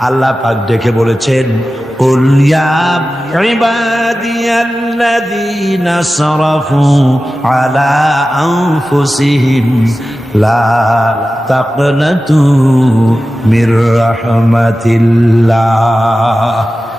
আল্লাহ পাক ডেকে বলেছেন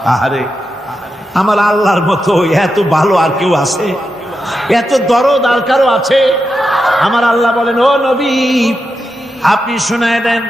আরে আমার আল্লাহর মতো এত ভালো আর কেউ আছে? এত দরদ আর কারও আছে? আমার আল্লাহ বলেন, ও নবী, আপনি শোনায় দেন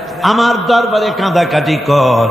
আমার দরবারে কাঁদাকাটি কর।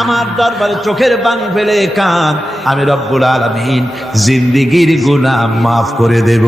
আমার দরবারে চোখের পানি ফেলে কান আমি রব্বুল আলামিন জিন্দেগীর গুনাহ মাফ করে দেব।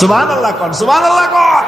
সুবহানাল্লাহ কর সুবহানাল্লাহ কর।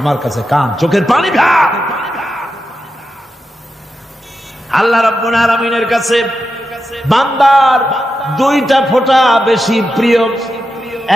আমার কাছে কান চোখের পানি ভাব আল্লাহ রাব্বুল আলামিনের কাছে বান্দার দুইটা ফোঁটা বেশি প্রিয়।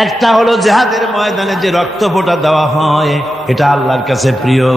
একটা হলো জেহাদের ময়দানে যে রক্ত ফোঁটা দেওয়া হয়, এটা আল্লাহর কাছে প্রিয়।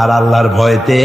আর আল্লাহর ভয়তে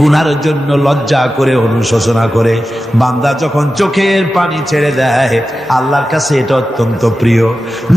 গুনার জন্য লজ্জা করে, অনুশোচনা করে। বান্দা যখন চোখের পানি ছেড়ে দেয়, আল্লাহর কাছে এটা অত্যন্ত প্রিয়।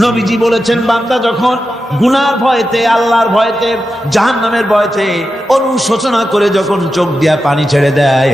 নবীজি বলেছেন, বান্দা যখন গুনার ভয়তে, আল্লাহর ভয়তে, জাহান্নামের ভয়তে অনুশোচনা করে যখন চোখ দিয়া পানি ছেড়ে দেয়,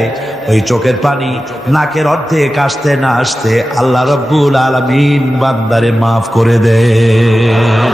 ওই চোখের পানি নাকের অর্ধেক আসতে না আসতে আল্লাহ রব্বুল আলমিন বান্দারে মাফ করে দেন।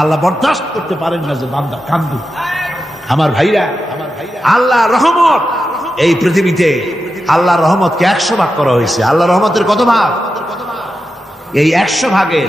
আল্লাহ বরদাস্ত করতে পারেন না যে বান্দা কান্দু। আমার ভাইরা আল্লাহ রহমত, এই পৃথিবীতে আল্লাহ রহমতকে একশো ভাগ করা হয়েছে। আল্লাহ রহমতের কত ভাগ? এই একশো ভাগের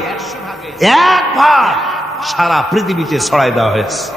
এক ভাগ সারা পৃথিবীতে ছড়াই দেওয়া হয়েছে।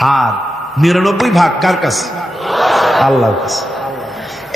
আর নিরানব্বই ভাগ কার কাছে? আল্লাহর কাছে।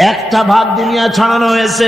একটা ভাগ দুনিয়া ছড়ানো হয়েছে।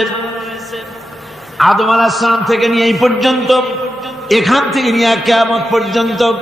আদম আলাহাম থেকে নিয়ে এই পর্যন্ত, এখান থেকে নিয়ে কেমন পর্যন্ত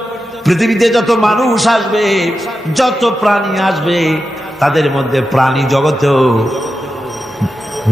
পৃথিবীতে যত মানুষ আসবে, যত প্রাণী আসবে, তাদের মধ্যে প্রাণী জগতেও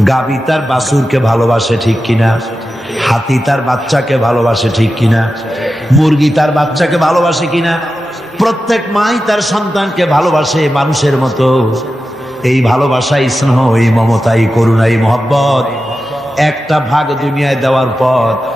গাবি তার বাসুরকে ভালোবাসে ঠিক কিনা? হাতি তার বাচ্চাকে ভালোবাসে, ঠিক কিনা? মুরগি তার বাচ্চাকে ভালোবাসে কিনা? প্রত্যেক মাই তার সন্তানকে ভালোবাসে মানুষের মতো। এই ভালোবাসা স্নেহ, এই মমতাই করুণাই মহব্বত। একটা ভাগ দুনিয়ায় দেওয়ার পর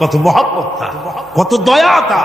কত মহব্বত কত দয়াতা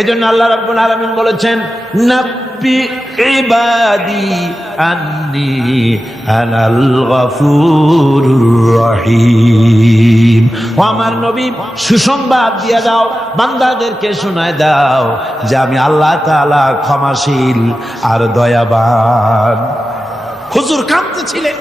এজন্য আল্লাহ রাব্বুল আলামিন বলেছেন, নাব্বি ইবাদি আন্নি আনাল গফুরুর রহিম। ও আমার নবী, সুসংবাদ দিয়ে দাও, বান্দাদেরকে শোনায় দাও যে আমি আল্লাহ তাআলা ক্ষমাশীল আর দয়াবান। হুজুর কাঁদতেছিলেন।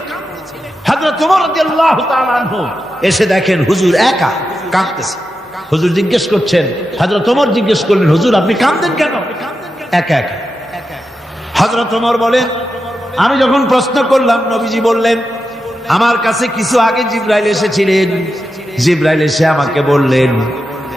এসে দেখেন হুজুর একা কাঁদতেছে। হুজুর জিজ্ঞেস করছেন, হযরত ওমর জিজ্ঞেস করলেন, হুজুর, আপনি কাঁদতেন কেন? একা একা। হযরত ওমর বলেন, আমি যখন প্রশ্ন করলাম, নবীজি বললেন, আমার কাছে কিছু আগে জিব্রাইল এসেছিলেন। জিব্রাইল এসে আমাকে বললেন,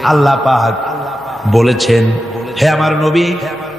আল্লাহ পাক বলেছেন, হে আমার নবী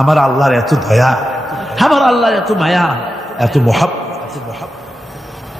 আমার আল্লাহর এত দয়া আমার আল্লাহর এত মায়া এত মহাব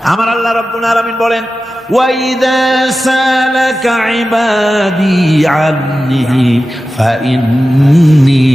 আমার আল্লাহ রব্বুল আলামিন বলেন وَإِذَا سَأَلَكَ عِبَادِي عَنِّي فَإِنِّي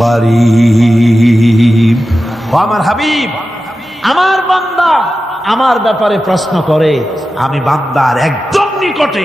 قَرِيبٌ ও আমার হাবিব আমার বান্দা আমার ব্যাপারে প্রশ্ন করে আমি বান্দার একদম নিকটে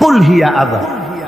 কুল হিয়া আদা।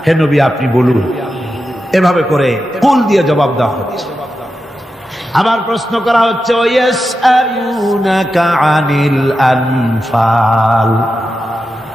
হে নবী, আপনি বলুন। এভাবে করে কুল দিয়ে জবাব দেওয়া হচ্ছে। আবার প্রশ্ন করা হচ্ছে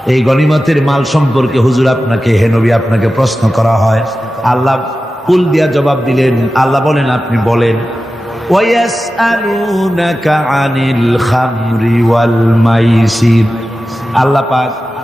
এই গনিমতের মাল সম্পর্কে হুজুর আপনাকে, হে নবী, আপনাকে প্রশ্ন করা হয়। আল্লাহ কুল দিয়া জবাব দিলেন। আল্লাহ বলেন, আপনি বলেন আনিল খামরি ওয়াল আল্লাহ পাক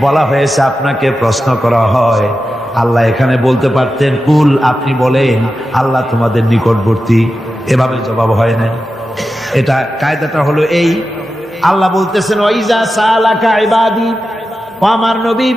বলা হয়েছে, আপনাকে প্রশ্ন করা হয়। আল্লাহ এখানে বলতে পারতেন, কুল, আপনি বলেন, আল্লাহ তোমাদের নিকটবর্তী। এভাবে জবাব হয় না এটা, কায়দাটা হলো এই। আল্লাহ বলতেছেন ওইজা সালাকা ইবাদি আমার নবী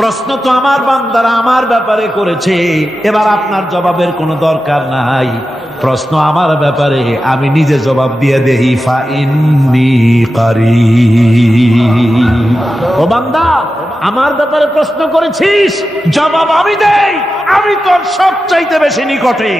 প্রশ্ন তো আমার বান্দারা আমার ব্যাপারে করেছে। এবার আপনার জবাবের কোনো দরকার নাই। প্রশ্ন আমার ব্যাপারে, আমি নিজে জবাব দিয়ে ফা ও বান্দা, আমার ব্যাপারে প্রশ্ন করেছিস? জবাব আমি দেই। আমি তোর সব চাইতে বেশি নিকটে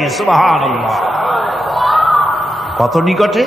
কত নিকটে?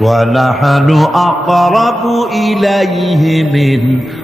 ونحن أقرب إليه من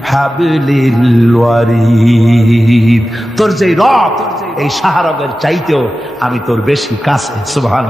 حبل الوريد. তোর যে রথ এই শাহরগের চাইতেও আমি তোর বেশি কাছে। সুবহান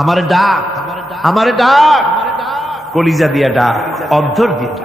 আমার ডাক আমার ডাক। কলিজা দিয়া ডাক, অন্তর দিয়া।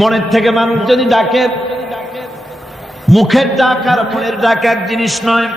মনের থেকে মানুষ যদি ডাকে, মুখের ডাক আর মনের ডাক এক জিনিস নয়।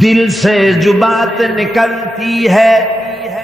দিল সে জুবাত নিকলতি হ্যাঁ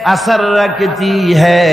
असर रखती है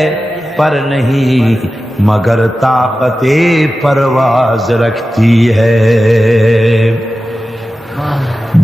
पर नहीं मगर ताकते परवाज रखती है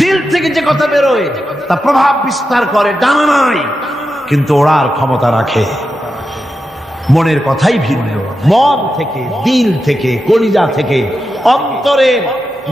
দিল থেকে যে কথা বেরোয় তা প্রভাব বিস্তার করে ডানা নাই কিন্তু ওড়ার ক্ষমতা রাখে মনের কথাই ভিন্ন মন থেকে দিল থেকে কলিজা থেকে অন্তরের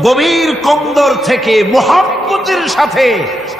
গভীর কন্দর থেকে মোহাম্মতের সাথে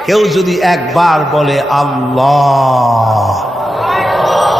কেউ যদি একবার বলে আল্লাহ,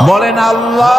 বলেন আল্লাহ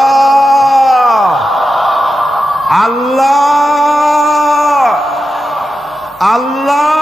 আল্লাহ আল্লাহ।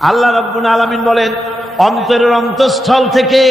আল্লাহ রব্বুল আলামিন বলেন, অন্তরের অন্তঃস্থল থেকে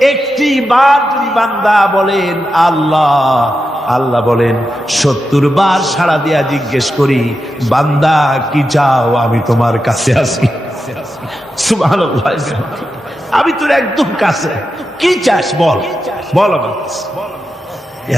একটি বার যদি বান্দা বলেন আল্লাহ আল্লাহ বলেন, সত্তর বার সাড়া দিয়া জিজ্ঞেস করি, বান্দা, কি চাও? আমি তোমার কাছে আসি। আমি তোর একদম কাছে। কি চাস বল? বল।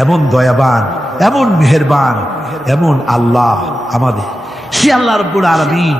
এমন দয়াবান, এমন মেহেরবান, এমন আল্লাহ আমাদের। সে আল্লাহ রব্বুল আলামিন,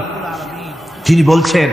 তিনি বলছেন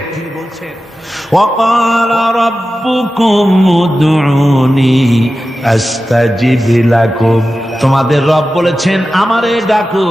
وقال ربكم ادعوني استجب لكم তোমাদের রব বলেছেন আমারে ডাকো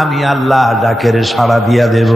আমি আল্লাহ ডাকের সাড়া দিয়া দেব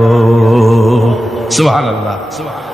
সুবহানাল্লাহ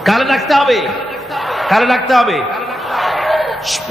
কারে ডাকতে হবে কারে ডাকতে হবে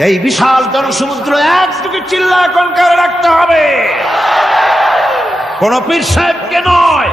এই বিশাল জনসমুদ্র একটুকু চিল্লা কোন কারে ডাকতে হবে কোন পীর সাহেবকে নয়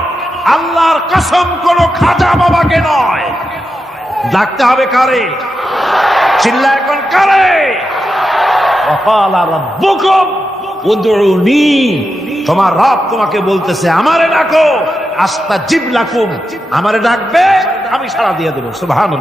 আল্লাহর কসম কোন খাজা বাবাকে নয় ডাকতে হবে কারে? চিল্লা এখন কারে? তোমার রব তোমাকে বলতেছে, আমারে ডাকো। আস্তা জীব লাকুম আমারে ডাকবে, আমি সারা দিয়ে দেবো। সুভান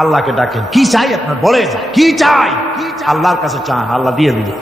আল্লাহকে ডাকেন। কি চাই আপনার? বলে কি চাই? আল্লাহর কাছে চান, আল্লাহ দিয়ে দিবে।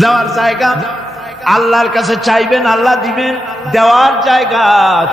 দেওয়ার জায়গা আল্লাহর কাছে চাইবেন, আল্লাহ দিবেন। দেওয়ার জায়গা,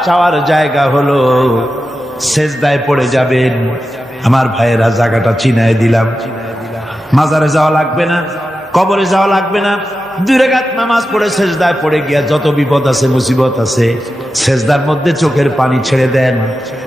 চাওয়ার জায়গা হলো সেজদায় পড়ে যাবেন। আমার ভাইয়েরা জায়গাটা চিনায় দিলাম। মাজারে যাওয়া লাগবে না, কবরে যাওয়া লাগবে না। দুই নামাজ পড়ে সেজদায় পড়ে গিয়া যত বিপদ আছে, মুসিবত আছে, সেজদার মধ্যে চোখের পানি ছেড়ে দেন।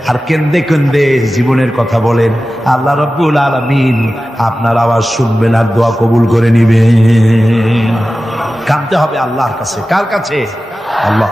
আর কেন্দে কেন্দে জীবনের কথা বলেন, আল্লাহ রব্বুল আলমিন আপনার আওয়াজ শুনবেন আর দোয়া কবুল করে নিবেন। কানতে হবে আল্লাহর কাছে। কার কাছে? আল্লাহ।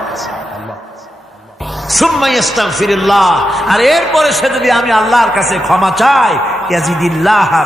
আর এরপরে সে যদি আমি আল্লাহর কাছে ক্ষমা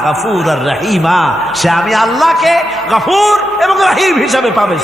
গাফুর আর সে আমি আল্লাহকে গাফুর এবং রাহিম হিসাবে পাবে।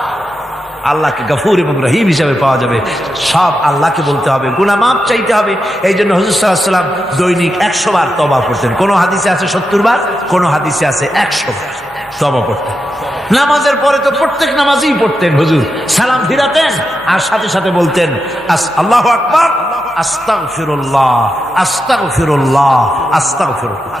আল্লাহকে এবং রহিম হিসাবে পাওয়া যাবে। সব আল্লাহকে বলতে হবে। গুনা মাপ চাইতে হবে। এই জন্য হজুর সাল্লাম দৈনিক একশো বার তবা করতেন। কোনো হাদিসে আছে সত্তর বার? কোনো হাদিসে আছে একশো বার তবা পড়তেন নামাজের পরে তো প্রত্যেক নামাজই পড়তেন হুজুর। সালাম ফিরাতেন আর সাথে সাথে বলতেন, আস- আল্লাহ আকবর আস্তাগ ফিরুল্লাহ আস্তাগ ফিরুল্লাহ আস্তাগ ফিরুল্লাহ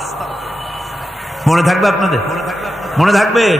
মনে থাকবে আপনাদের? মনে থাকবে?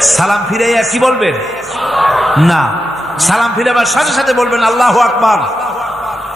সালাম ফিরে কি বলবেন? না। সালাম ফিরে আবার সাথে সাথে বলবেন, আল্লাহ আকবার।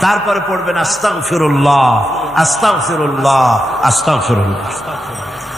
তারপরে পড়বেন আস্তাগ ফিরুল্লাহ আস্তাগ ফিরুল্লাহ আস্তাগ ফিরুল্লাহ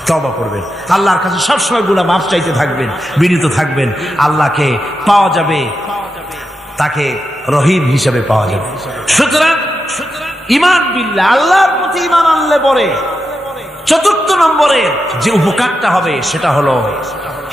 তবা করবেন। আল্লাহর কাছে সবসময়গুলা মাফ চাইতে থাকবেন, বিনীত থাকবেন। আল্লাহকে পাওয়া যাবে, তাকে রহিম হিসাবে পাওয়া যাবে। সুতরাং ইমান বিল্লা আল্লাহর প্রতি ইমান আনলে পরে চতুর্থ নম্বরে যে উপকারটা হবে সেটা হলো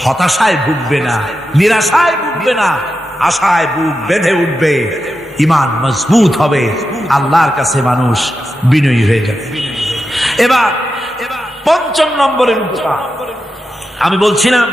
হতাশায় ভুগবে না, নিরাশায় ভুগবে না, আশায় বুক বেঁধে উঠবে ইমান মজবুত হবে, আল্লাহর কাছে মানুষ বিনয়ী হয়ে যাবে। এবার পঞ্চম নম্বরের উপকার আমি বলছিলাম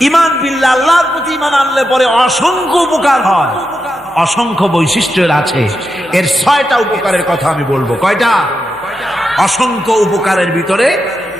ইমান বিল্লা আল্লাহর প্রতি ইমান আনলে পরে অসংখ্য উপকার হয়। অসংখ্য বৈশিষ্ট্যের আছে। এর ছয়টা উপকারের কথা আমি বলব। কয়টা? অসংখ্য উপকারের ভিতরে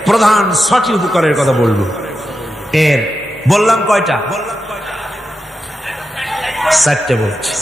প্রধান ছটি উপকারের কথা বলব। এর বললাম কয়টা? চারটে বলছি।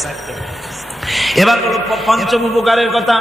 এবার পঞ্চম উপকারের কথা।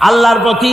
আল্লাহর প্রতি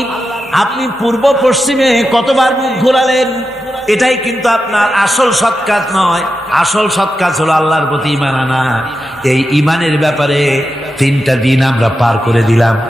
আপনি পূর্ব পশ্চিমে কতবার মুখ ঘোরালেন? এটাই কিন্তু আপনার আসল সৎ কাজ নয়। আসল সৎ কাজ হলো আল্লাহর প্রতি ইমান আনা। এই ইমানের ব্যাপারে তিনটা দিন আমরা পার করে দিলাম।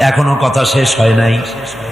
এখনও কথা শেষ হয় নাই।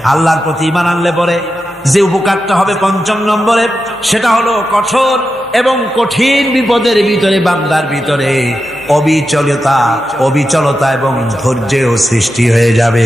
আল্লাহর প্রতি ইমান আনলে পরে যে উপকারটা হবে পঞ্চম নম্বরে, সেটা হলো কঠোর এবং কঠিন বিপদের ভিতরে, বান্দার ভিতরে অবিচলতা অবিচলতা এবং ধৈর্যেও সৃষ্টি হয়ে যাবে।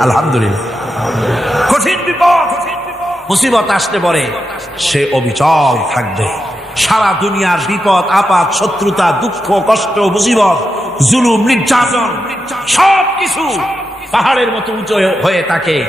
আলহামদুলিল্লাহ। কঠিন বিপদ মুসিবত আসতে পরে, সে অবিচল থাকবে। সারা দুনিয়ার বিপদ, আপাত, শত্রুতা, দুঃখ, কষ্ট, মুসিবত, জুলুম, নির্যাতন, সব কিছু পাহাড়ের মতো উঁচু হয়ে তাকে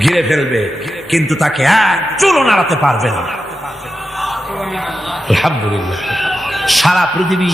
ঘিরে ফেলবে। কিন্তু তাকে এক চুলো নাড়াতে পারবে না। আলহামদুলিল্লাহ। সারা পৃথিবী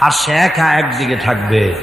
আর সে একা একদিকে থাকবে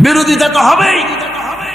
বিরোধিতা তো হবেই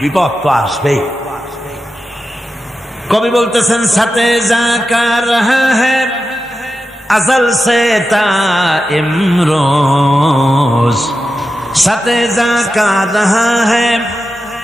বিপদ তো আসবেই কবি বলতেছেন সাথে যা কার হ্যাঁ अजल से ता इमरोज सते जा का रहा है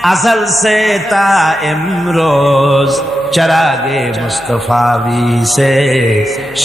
अजल से ता इमरोज চরাগে মুস্তফাবি সে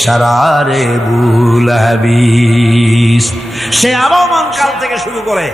সারারে ভুল সে আবহমান কাল থেকে শুরু করে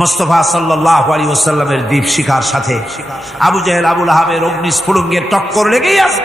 মোস্তফা সাল্লাহ আলী ওসাল্লামের দ্বীপ শিখার সাথে। আবু জাহেল আবুল হাবের অগ্নি স্ফুলঙ্গের টক্কর লেগেই আছে।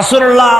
রসুল্লাহ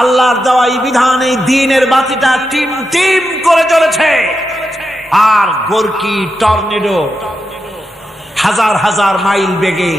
আল্লাহর দেওয়া এই বিধান, এই দিনের বাতিটা টিম টিম করে চলেছে। আর গোর্কি, টর্নেডো হাজার হাজার মাইল বেগে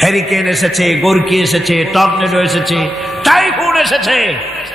হ্যারিকেন এসেছে গরকি এসেছে টর্নেডো এসেছে টাইফুন এসেছে।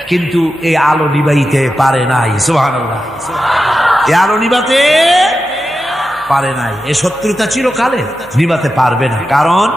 কিন্তু এই আলো নিবাইতে পারে নাই সুহান এই আলো নিবাতে পারে নাই। এ শত্রুতা চিরকালে নিবাতে পারবে না। কারণ?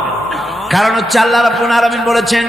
কারণ হচ্ছে আল্লাহ রাব্বুল আলামিন বলেছেন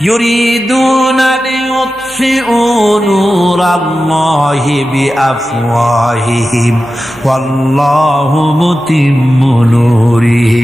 يريدون ليطفئوا نور الله بأفواههم والله متم نوره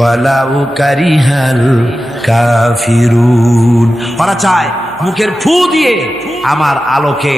ولو كره الكافرون ওরা চায় মুখের ফু দিয়ে আমার আলোকে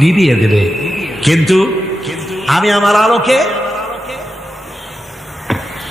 নিভিয়ে দেবে কিন্তু আমি আমার আলোকে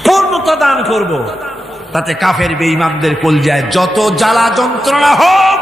পূর্ণতা দান করব তাতে কাফের বেঈমানদের কলজায় যত জ্বালা যন্ত্রণা হোক,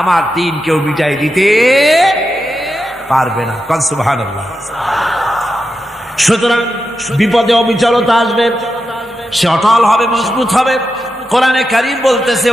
আমার দিন কেউ মিটাই দিতে পারবে না। কনসুবাহান সুতরাং বিপদে অবিচলতা আসবে, সে অটল হবে, মজবুত হবে। কোরআনে কারিম বলতেছে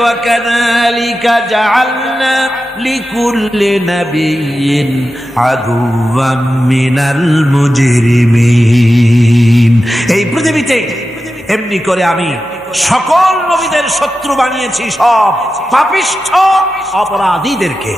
মিনাল এই পৃথিবীতে এমনি করে আমি সকল নবীদের শত্রু বানিয়েছি সব পাপিষ্ঠ অপরাধীদেরকে।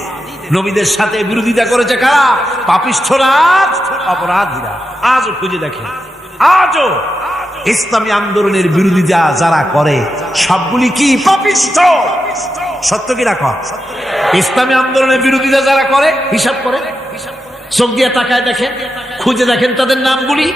নবীদের সাথে বিরোধিতা করেছে কারা? পাপিষ্ঠরা অপরাধীরা। আজও খুঁজে দেখে আজও ইসলামী আন্দোলনের বিরোধিতা যারা করে, সবগুলি কি পাপিষ্ঠ? সত্য কি রাখ ইসলামী আন্দোলনের বিরোধিতা যারা করে, হিসাব করে। চোখ দিয়ে তাকায় দেখেন, খুঁজে দেখেন তাদের নামগুলি।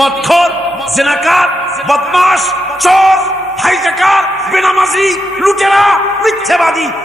মৎখর জেনাকার বদমাস চোর, হাইজাকার, বেনামাজি, লুটেরা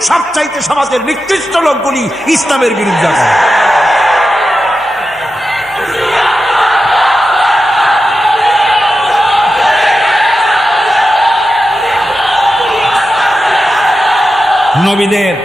সব চাইতে সমাজের নিকৃষ্ট লোকগুলি ইসলামের বিরুদ্ধে নবীদের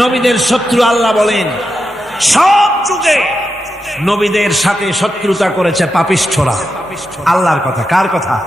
নবীদের শত্রু আল্লাহ বলেন, সব যুগে নবীদের সাথে শত্রুতা করেছে পাপিষ্ঠরা। আল্লাহর কথা, কার কথা?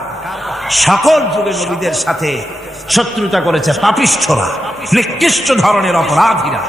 সকল যুগে নবীদের সাথে শত্রুতা করেছে পাপিষ্ঠরা, নিকৃষ্ট ধরনের অপরাধীরা।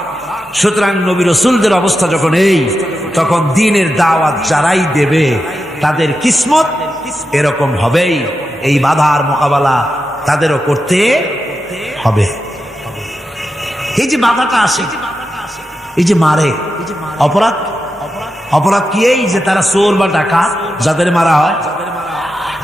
সুতরাং নবী রসুলদের অবস্থা যখন এই, তখন দিনের দাওয়াত যারাই দেবে, তাদের কিসমত এরকম হবেই। এই বাধার মোকাবেলা তাদেরও করতে হবে। এই যে বাধাটা আসে, এই যে মারে, অপরাধ অপরাধ কি এই যে তারা চোর বা ডাকাত, যাদের মারা হয়?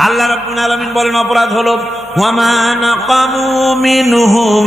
আল্লাহ রাব্বুল আলামিন বলেন, অপরাধ হলো, ওয়ামা নাকামু মিনহুম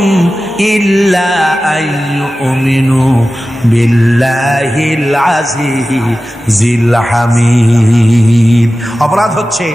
ইল্লা আইয়ুমিনু বিল্লাহিল আজিজিল হামিদ। অপরাধ হচ্ছে,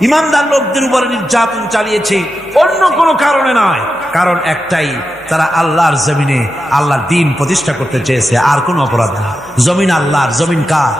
ইমানদার লোকদের উপরে নির্যাতন চালিয়েছে, অন্য কোনো কারণে নয়। কারণ একটাই তারা আল্লাহর জমিনে আল্লাহর দিন প্রতিষ্ঠা করতে চেয়েছে, আর কোনো অপরাধ না। জমিন আল্লাহর, জমিন কার?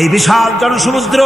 এই বিশাল জনসমুদ্র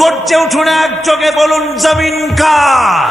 গর্জে উঠুন চোখে, বলুন, জমিন কার?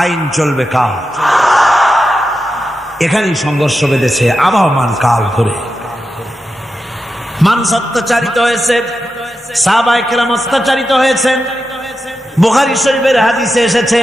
আইন চলবে কার? এখানেই সংঘর্ষ বেঁধেছে আবহমান কাল ধরে। মানুষ অত্যাচারিত হয়েছে সাহবাইকেরাম অত্যাচারিত হয়েছেন। বুখারি শরীফের হাদিসে এসেছে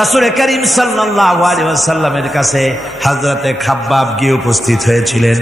রাসূল করিম সাল্লাল্লাহু আলাইহি ওয়াসাল্লামের কাছে হযরতে খাব্বাব গিয়ে উপস্থিত হয়েছিলেন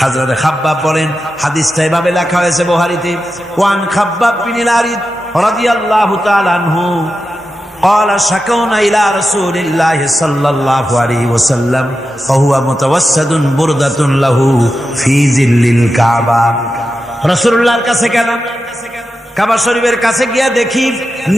হযরতে খাব্বাব বলেন হাদিসটা এভাবে লেখা হয়েছে বুখারীতে ওয়ান খাব্বাব বিন আরিদ রাদিয়াল্লাহু তাআলা আনহু قال شكونا إلى رسول الله صلى الله عليه وسلم وهو متوسد بردة له في ظل الكعبة রসুল্লাহর কাছে কেন কাবা শরীফের কাছে গিয়া দেখি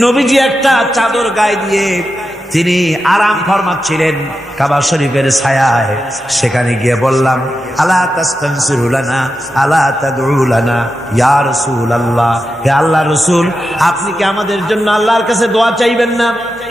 নবীজি একটা চাদর গায়ে দিয়ে তিনি আরাম ফরমাচ্ছিলেন কাবা শরীফের ছায়ায়। সেখানে গিয়ে বললাম আল্লাহ তাস্তানসিরুলানা আল্লাহ তাদউলানা ইয়া রাসূলুল্লাহ, হে আল্লাহ রসুল, আপনি কি আমাদের জন্য আল্লাহর কাছে দোয়া চাইবেন না?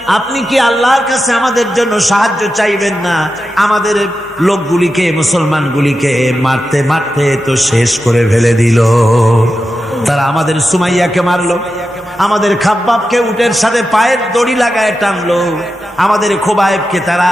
আপনি কি আল্লাহর কাছে আমাদের জন্য সাহায্য চাইবেন না? আমাদের লোকগুলিকে, মুসলমানগুলিকে মারতে মারতে তো শেষ করে ফেলে দিল। তারা আমাদের সুমাইয়াকে মারলো। আমাদের খাব্বাবকে উটের সাথে পায়ের দড়ি লাগায় টানলো। আমাদের খোবায়েবকে তারা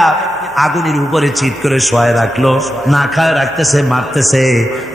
আগুনের উপরে চিৎ করে শোয়ায় রাখল। না খায়, রাখতেছে, মারতেছে।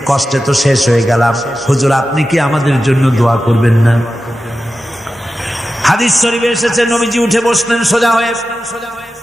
কষ্টে তো শেষ হয়ে গেলাম। হুজুর, আপনি কি আমাদের জন্য দোয়া করবেন না? হাদিস শরীফে এসেছে, নবীজি উঠে বসলেন সোজা হয়ে।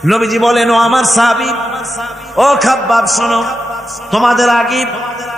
নবীজি বলেন, ও আমার সাহাবি, ও খাব্বাব, শোনো, তোমাদের আগে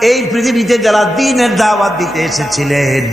এই পৃথিবীতে যারা দিনের দাওয়াত দিতে এসেছিলেন,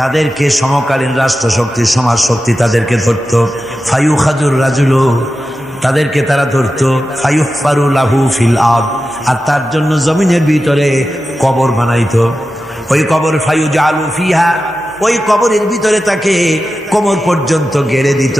তাদেরকে সমকালীন রাষ্ট্র শক্তি সমাজ শক্তি তাদেরকে ধরত। ফায়ু খাজুর রাজুল, তাদেরকে তারা ধরত। ফায়ু ফারু লাহু ফিল আব আর তার জন্য জমিনের ভিতরে কবর বানাইত। ওই কবর ফায়ু জালু ফিহা, ওই কবরের ভিতরে তাকে কোমর পর্যন্ত গেড়ে দিত।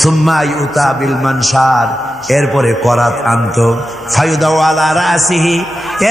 সুম্মাই উতা বিল মানসার এরপরে করাত আনত ফায়ুদাওয়ালা রাসিহি,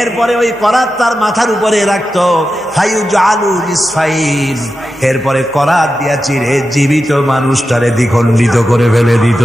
এরপরে ওই করাত তার মাথার উপরে রাখতো নিসফাইন, এরপরে করাত দিয়া চিরে জীবিত মানুষটারে দ্বিখণ্ডিত করে ফেলে দিত।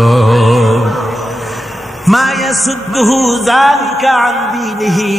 মায়া সুদ্দুহু জালিকা আন দীনিহি,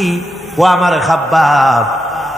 ও আমার খাব্বাব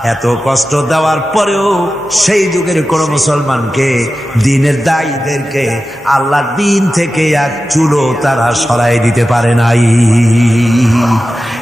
এত কষ্ট দেওয়ার পরেও সেই যুগের কোন মুসলমানকে, দিনের দায়ীদেরকে আল্লাহ দিন থেকে এক চুলো তারা সরাই দিতে পারে নাই।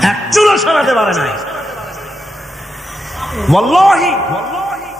এক চুলো সরাতে পারে নাই।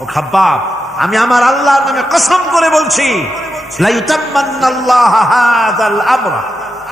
ও খাব্বাব, আমি আমার আল্লাহর নামে কসম করে বলছি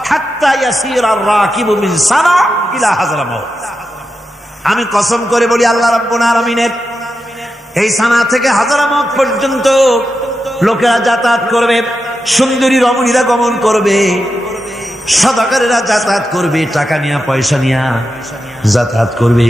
হাত্তা ইয়াসিরা আর-রাকিবু মিন সানা ইলা হাযরা মাউত। আমি কসম করে বলি আল্লাহ রাব্বুল এই সানা থেকে হাজারা মত পর্যন্ত লোকেরা যাতায়াত করবে, সুন্দরী রমণীরা গমন করবে, সদাকারেরা যাতায়াত করবে, টাকা নিয়া, পয়সা নিয়া যাতায়াত করবে।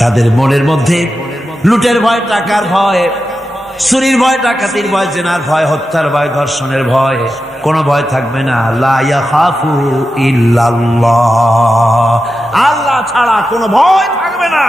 তাদের মনের মধ্যে লুটের ভয়, টাকার ভয়, চুরির ভয়, ডাকাতির ভয়, জেনার ভয়, হত্যার ভয়, ধর্ষণের ভয়, কোনো ভয় থাকবে না। আল্লাহ ছাড়া কোনো ভয় থাকবে না।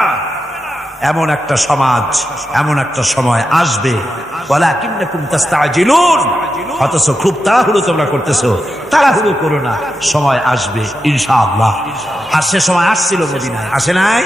এমন একটা সমাজ, এমন একটা সময় আসবে। খুব তাড়াহুড়ো তোমরা তাড়াহুড়ো করো না, সময় আসবে, ইনশাআল্লাহ। আর সে সময় আসছিল মদিনায়। আসে নাই?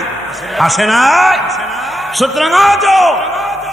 আসে নাই? সুতরাং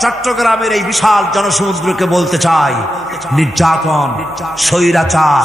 চট্টগ্রামের এই বিশাল জনসমুদ্রকে বলতে চাই, নির্যাতন, স্বৈরাচার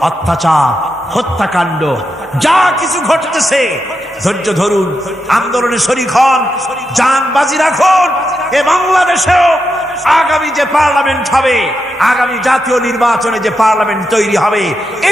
অত্যাচার, হত্যাকাণ্ড, যা কিছু ঘটতেছে ধৈর্য ধরুন, আন্দোলনে শরিক হন যান বাজি রাখুন। এ বাংলাদেশেও আগামী যে পার্লামেন্ট হবে, আগামী জাতীয় নির্বাচনে যে পার্লামেন্ট তৈরি হবে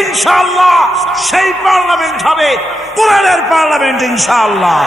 ইনশাল্লাহ সেই পার্লামেন্ট হবে কোরআনের পার্লামেন্ট ইনশাআল্লাহ।